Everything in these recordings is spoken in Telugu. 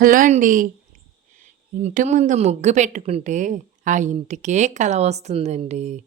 హలో అండి. ఇంటి ముందు ముగ్గు పెట్టుకుంటే ఆ ఇంటికే కల వస్తుందండి.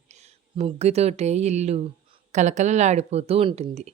ముగ్గుతోటే ఇల్లు కలకలలాడిపోతూ ఉంటుంది.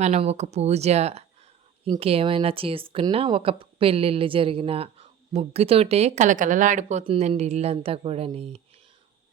మనం ఒక పూజ ఇంకేమైనా చేసుకున్నా ఒక పెళ్ళిళ్ళు జరిగిన ముగ్గుతోటే కలకలలాడిపోతుందండి ఇల్లంతా కూడాని.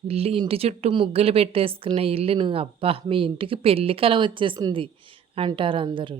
ఇల్లు ఇంటి చుట్టూ ముగ్గులు పెట్టేసుకున్న ఇల్లును అబ్బా మీ ఇంటికి పెళ్ళి కళ వచ్చేసింది అంటారు అందరూ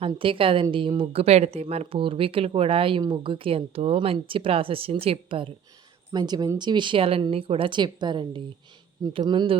అంతేకాదండి ఈ ముగ్గు పెడితే మన పూర్వీకులు కూడా ఈ ముగ్గుకి ఎంతో మంచి ప్రాశస్యం చెప్పారు. మంచి మంచి విషయాలన్నీ కూడా చెప్పారండి. ఇంటి ముందు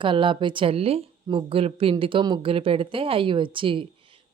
కల్లాపి చల్లి ముగ్గులు పిండితో ముగ్గులు పెడితే అవి వచ్చి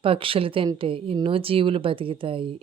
పక్షులు తింటే ఎన్నో జీవులు బతుకుతాయి.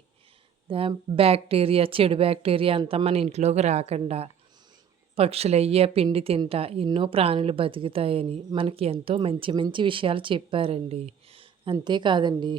బ్యాక్టీరియా చెడు బ్యాక్టీరియా అంతా మన ఇంట్లోకి రాకుండా పక్షులు అయ్యే పిండి తింటా ఎన్నో ప్రాణులు బతుకుతాయని మనకి ఎంతో మంచి మంచి విషయాలు చెప్పారండి. అంతేకాదండి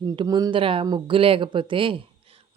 ఇంటి ముందర ముగ్గు లేకపోతే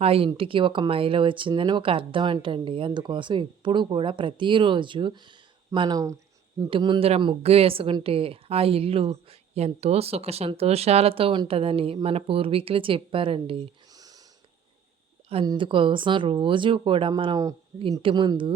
ఆ ఇంటికి ఒక మైల వచ్చిందని ఒక అర్థం అంటండి. అందుకోసం ఇప్పుడు కూడా ప్రతిరోజు మనం ఇంటి ముందర ముగ్గు వేసుకుంటే ఆ ఇల్లు ఎంతో సుఖ సంతోషాలతో ఉంటుందని మన పూర్వీకులు చెప్పారండి. అందుకోసం రోజు కూడా మనం ఇంటి ముందు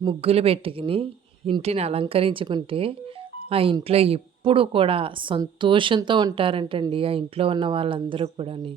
ముగ్గులు పెట్టుకుని ఇంటిని అలంకరించుకుంటే ఆ ఇంట్లో ఎప్పుడు కూడా సంతోషంతో ఉంటారంటండి. ఆ ఇంట్లో ఉన్న వాళ్ళందరూ కూడాని.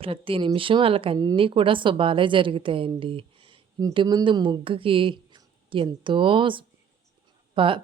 ప్రతి నిమిషం వాళ్ళకి అన్నీ కూడా శుభాలే జరుగుతాయండి. ఇంటి ముందు ముగ్గుకి ఎంతో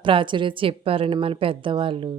ప్రాచుర్యత చెప్పారండి మన పెద్దవాళ్ళు.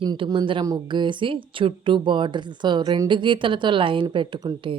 ఇంటి ముందర ముగ్గు వేసి చుట్టూ బార్డర్తో రెండు గీతలతో లైన్ పెట్టుకుంటే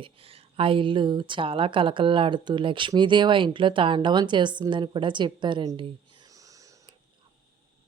ఆ ఇల్లు చాలా కలకలలాడుతూ లక్ష్మీదేవి ఆ ఇంట్లో తాండవం చేస్తుందని కూడా చెప్పారండి.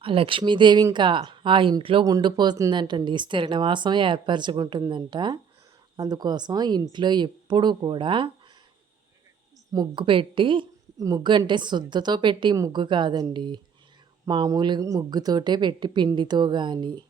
లక్ష్మీదేవి ఇంకా ఆ ఇంట్లో ఉండిపోతుందంటండి. స్థిరనివాసం ఏర్పరచుకుంటుందంట. అందుకోసం ఇంట్లో ఎప్పుడూ కూడా ముగ్గు పెట్టి ముగ్గు అంటే శుద్ధతో పెట్టి ముగ్గు కాదండి. మామూలు ముగ్గుతోటే పెట్టి పిండితో కానీ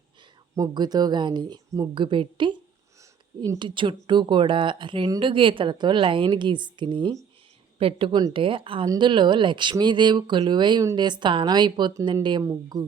ముగ్గుతో కానీ ముగ్గు పెట్టి ఇంటి చుట్టూ కూడా రెండు గీతలతో లైన్ గీసుకుని పెట్టుకుంటే అందులో లక్ష్మీదేవి కొలువై ఉండే స్థానం అయిపోతుందండి ముగ్గు.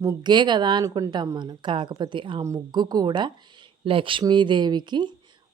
ముగ్గే కదా అనుకుంటాం మనం. కాకపోతే ఆ ముగ్గు కూడా లక్ష్మీదేవికి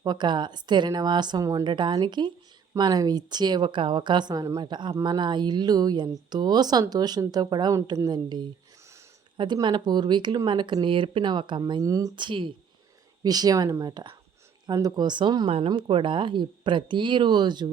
ఒక స్థిర నివాసం ఉండటానికి మనం ఇచ్చే ఒక అవకాశం అనమాట మన ఇల్లు ఎంతో సంతోషంతో కూడా ఉంటుందండి. అది మన పూర్వీకులు మనకు నేర్పిన ఒక మంచి విషయం అనమాట అందుకోసం మనం కూడా ఈ ప్రతిరోజు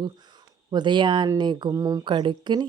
ఉదయాన్నే గుమ్మం కడుక్కుని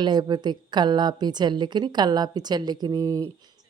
లేకపోతే కల్లాపి చల్లికిని కల్లాపి చల్లికిని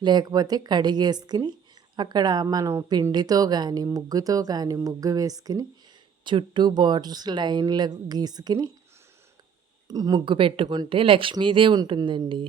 లేకపోతే కడిగేసుకుని అక్కడ మనం పిండితో కానీ ముగ్గుతో కానీ ముగ్గు వేసుకుని చుట్టూ బార్డర్స్ లైన్లు గీసుకుని ముగ్గు పెట్టుకుంటే లక్ష్మీదే ఉంటుందండి.